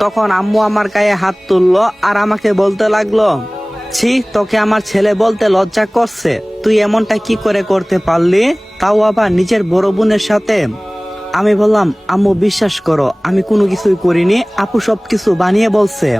তখন আম্মু আমার গায়ে হাত তুললো আর আমাকে বলতে লাগল, ছি, তোকে আমার ছেলে বলতে লজ্জা করছে। তুই এমনটা কি করে করতে পারলি? তাও আবার নিজের বড় বোনের সাথে? আমি বললাম, আম্মু, বিশ্বাস করো, আমি কোনো কিছুই করিনি। আপু সব কিছু বানিয়ে বলছে।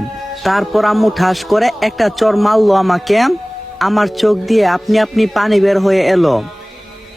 তারপর আম্মু ঠাস করে একটা চর মারলো আমাকে। আমার চোখ দিয়ে আপনি আপনি পানি বের হয়ে এলো।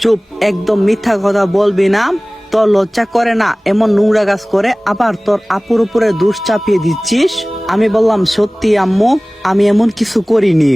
চুপ, একদম মিথ্যা কথা বলবি না। তোর লজ্জা করে না, এমন নোংরা কাজ করে আবার তোর আপুর উপরে দুষ চাপিয়ে দিচ্ছিস? আমি বললাম, সত্যি আম্মু, আমি এমন কিছু করিনি।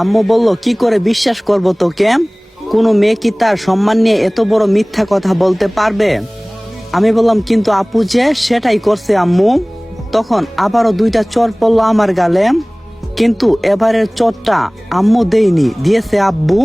আম্মু বলল, কি করে বিশ্বাস করব তোকে? কোনো মেয়ে কি তার সম্মান নিয়ে এত বড় মিথ্যা কথা বলতে পারবে? আমি বললাম, কিন্তু আপু যে, সেটাই করছে আম্মু। তখন আবারও দুইটা চর পড়ল আমার গালে। কিন্তু এবারের চোরটা আম্মু দেয়নি, দিয়েছে আব্বু।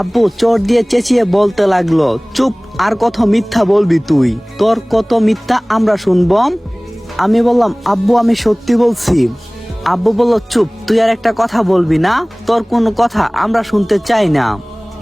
আব্বু চোর দিয়ে চেঁচিয়ে বলতে লাগল, চুপ আর কত মিথ্যা বলবি তুই? তোর কত মিথ্যা আমরা শুনব আমি বললাম, আব্বু, আমি সত্যি বলছি। আব্বু বলল, চুপ, তুই আর একটা কথা বলবি না, তোর কোনো কথা আমরা শুনতে চাই না।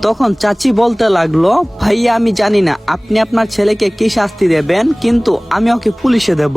তখন চাচি বলতে লাগল, ভাইয়া, আমি জানি না, আপনি আপনার ছেলেকে কি শাস্তি দেবেন, কিন্তু আমি ওকে পুলিশে দেব।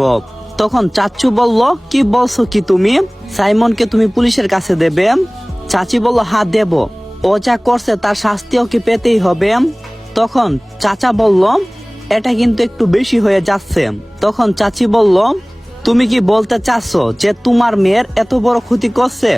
তখন চাচু বলল, কি বলছো কি তুমি? সাইমনকে তুমি পুলিশের কাছে দেবে চাচি বলল হ্যাঁ দেব। ও যা করছে তার শাস্তি ওকে পেতেই হবে। তখন চাচা বলল, এটা কিন্তু একটু বেশি হয়ে যাচ্ছে। তখন চাচি বলল, তুমি কি বলতে চাচ্ছ যে তোমার মেয়ের এত বড় ক্ষতি করছে?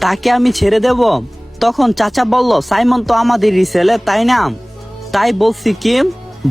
তাকে আমি ছেড়ে দেব? তখন চাচা বলল, সাইমন তো আমাদেরই ছেলে, তাই না? তাই বলছি কি,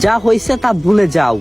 যা হয়েছে তা ভুলে যাও।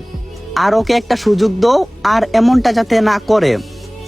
আর ওকে একটা সুযোগ দাও, আর এমনটা যাতে না করে।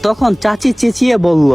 তখন চাচি চেঁচিয়ে বলল,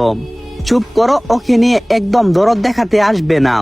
চুপ করো, ওকে নিয়ে একদম দরদ দেখাতে আসবে না।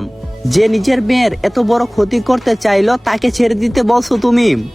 যে নিজের মেয়ের এত বড় ক্ষতি করতে চাইলো, তাকে ছেড়ে দিতে বলছো তুমি?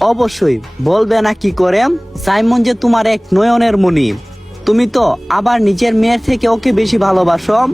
অবশ্যই। বলবে না কি করে? সাইমন যে তোমার এক নয়নের মনি তুমি তো আবার নিজের মেয়ের থেকে ওকে বেশি ভালোবাসো?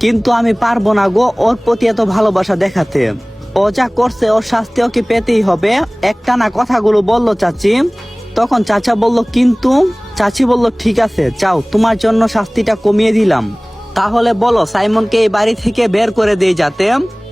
কিন্তু আমি পারব না গো ওর প্রতি এত ভালোবাসা দেখাতে। ও যা করছে, ওর শাস্তি ওকে পেতেই হবে। একটা না কথাগুলো বলল চাচি। তখন চাচা বলল, কিন্তু? চাচি বলল, ঠিক আছে চাও তোমার জন্য শাস্তিটা কমিয়ে দিলাম। তাহলে বলো, সাইমনকে এই বাড়ি থেকে বের করে দিয়ে যাতে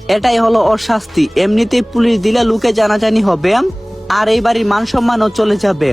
এটাই হলো ওর শাস্তি। এমনিতেই পুলিশ দিলে লোকে জানাজানি হবে আর এই বাড়ির মান সম্মানও চলে যাবে।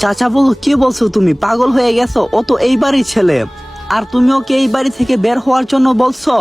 চাচা বলল কি বলছো তুমি? পাগল হয়ে গেছো? ও তো এই বাড়ির ছেলে। আর তুমি ওকে এই বাড়ি থেকে বের হওয়ার জন্য বলছো?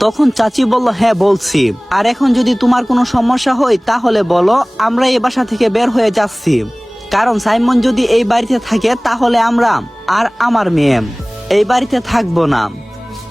তখন চাচি বলল হ্যাঁ বলছি। আর এখন যদি তোমার কোনো সমস্যা হয়, তাহলে বলো, আমরা এই বাসা থেকে বের হয়ে যাচ্ছি। কারণ সাইমন যদি এই বাড়িতে থাকে, তাহলে আমরা আর আমার মেয়ে। এই বাড়িতে থাকব না।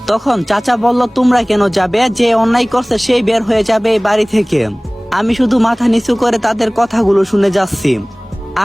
তখন চাচা বলল, তোমরা কেন যাবে? যে অন্যায় করছে সেই বের হয়ে যাবে এই বাড়ি থেকে। আমি শুধু মাথা নিচু করে তাদের কথাগুলো শুনে যাচ্ছি।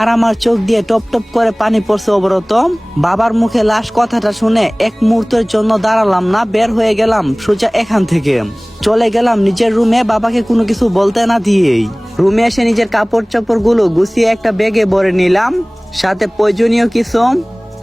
আর আমার চোখ দিয়ে টপ টপ করে পানি পড়ছে অবরত বাবার মুখে লাশ কথাটা শুনে এক মুহূর্তের জন্য দাঁড়ালাম না, বের হয়ে গেলাম সোজা এখান থেকে। চলে গেলাম নিজের রুমে, বাবাকে কোনো কিছু বলতে না দিয়েই। রুমে এসে নিজের কাপড় চোপড়গুলো গুছিয়ে একটা ব্যাগে ভরে নিলাম, সাথে প্রয়োজনীয় কিছু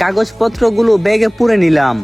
কাগজপত্রগুলো ব্যাগে পুরে নিলাম।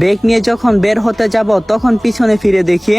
ব্যাগ নিয়ে যখন বের হতে যাব, তখন পিছনে ফিরে দেখি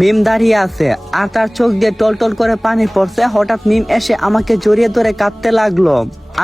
মিম দাঁড়িয়ে আছে আর তার চোখ দিয়ে টলটল করে পানি পড়ছে। হঠাৎ মিম এসে আমাকে জড়িয়ে ধরে কাঁদতে লাগল।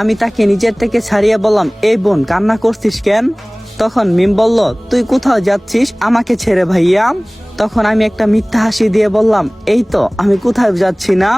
আমি তাকে নিজের থেকে ছাড়িয়ে বললাম, এই বোন, কান্না করছিস কেন? তখন মিম বলল, তুই কোথাও যাচ্ছিস? আমাকে ছেড়ে ভাইয়া। তখন আমি একটা মিথ্যা হাসি দিয়ে বললাম, এই তো, আমি কোথাও যাচ্ছি না।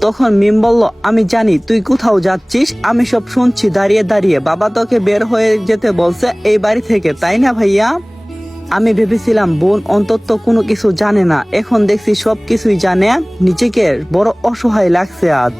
তখন মিম বলল, আমি জানি, তুই কোথাও যাচ্ছিস? আমি সব শুনছি, দাঁড়িয়ে দাঁড়িয়ে। বাবা তোকে বের হয়ে যেতে বলছে, এই বাড়ি থেকে, তাই না ভাইয়া? আমি ভেবেছিলাম, বোন অন্তত কোনো কিছু জানে না। এখন দেখছি সব কিছুই জানে। নিজেকে বড় অসহায় লাগছে আজ।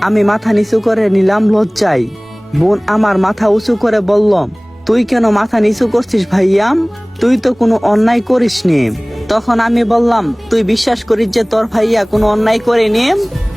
আমি মাথা নিচু করে নিলাম লজ্জায়। বোন আমার মাথা উঁচু করে বলল, তুই কেন মাথা নিচু করছিস ভাইয়া? তুই তো কোনো অন্যায় করিসনি। তখন আমি বললাম, তুই বিশ্বাস করিস যে তোর ভাইয়া কোনো অন্যায় করেনি?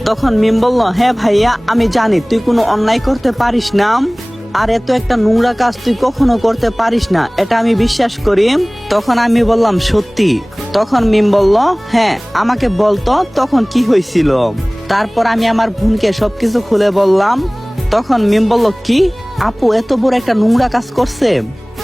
তখন মিম বলল হ্যাঁ ভাইয়া, আমি জানি, তুই কোনো অন্যায় করতে পারিস না। আর এত একটা নোংরা কাজ তুই কখনো করতে পারিস না, এটা আমি বিশ্বাস করি। তখন আমি বললাম, সত্যি? তখন মিম বলল হ্যাঁ আমাকে বলতো তখন কি হয়েছিল? তারপর আমি আমার বোনকে সবকিছু খুলে বললাম। তখন মিম বলল, কি? আপু, এত বড় একটা নোংরা কাজ করছে।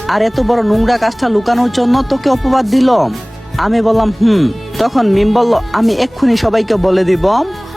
আর এত বড় নোংরা কাজটা লুকানোর জন্য তোকে অপবাদ দিল? আমি বললাম, হুম। তখন মিম বলল, আমি এক্ষুনি সবাইকে বলে দিব।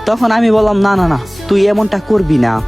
তখন আমি বললাম, না না না, তুই এমনটা করবি না।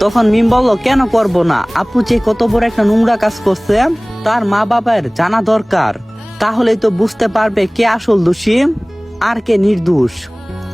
তখন মিম বলল, কেন করব না? আপু যে কত বড় একটা নোংরা কাজ করছে, তার মা বাবার জানা দরকার। তাহলেই তো বুঝতে পারবে কে আসল দোষী আর কে নির্দোষ।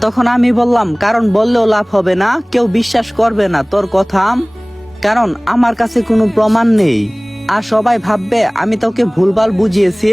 তখন আমি বললাম, কারণ বললেও লাভ হবে না, কেউ বিশ্বাস করবে না তোর কথা। কারণ আমার কাছে কোনো প্রমাণ নেই। আর সবাই ভাববে, আমি তোকে ভুলভাল বুঝিয়েছি।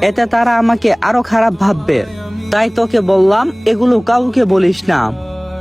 এতে তারা আমাকে আরও খারাপ ভাববে। তাই তোকে বললাম, এগুলো কাউকে বলিস না।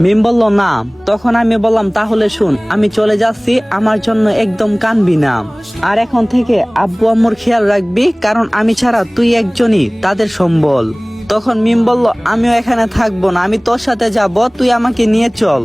মিম বলল, না। তখন আমি বললাম, তাহলে শুন, আমি চলে যাচ্ছি, আমার জন্য একদম কানবি না। আর এখন থেকে আব্বু আম্মুর খেয়াল রাখবি, কারণ আমি ছাড়া তুই একজনই তাদের সম্বল। তখন মিম বলল, আমিও এখানে থাকব না, আমি তোর সাথে যাব, তুই আমাকে নিয়ে চল।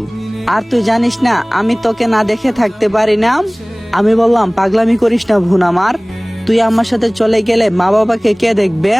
আর তুই জানিস না, আমি তোকে না দেখে থাকতে পারি না? আমি বললাম, পাগলামি করিস না ভুন আমার, তুই আমার সাথে চলে গেলে মা বাবাকে কে দেখবে?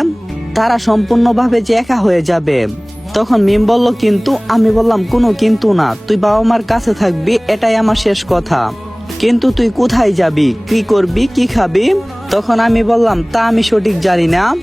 তারা সম্পূর্ণভাবে যে একা হয়ে যাবে। তখন মিম বলল, কিন্তু আমি বললাম, কোনো কিন্তু না, তুই বাবা মার কাছে থাকবি, এটাই আমার শেষ কথা। কিন্তু তুই কোথায় যাবি, কি করবি, কি খাবি? তখন আমি বললাম, তা আমি সঠিক জানি না।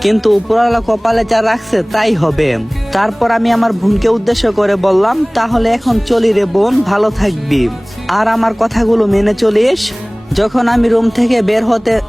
কিন্তু উপরওয়ালা কপালে যা রাখছে, তাই হবে। তারপর আমি আমার বোনকে উদ্দেশ্য করে বললাম, তাহলে এখন চলি রে বোন, ভালো থাকবি। আর আমার কথাগুলো মেনে চলিস। যখন আমি রুম থেকে বের হতে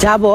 যাব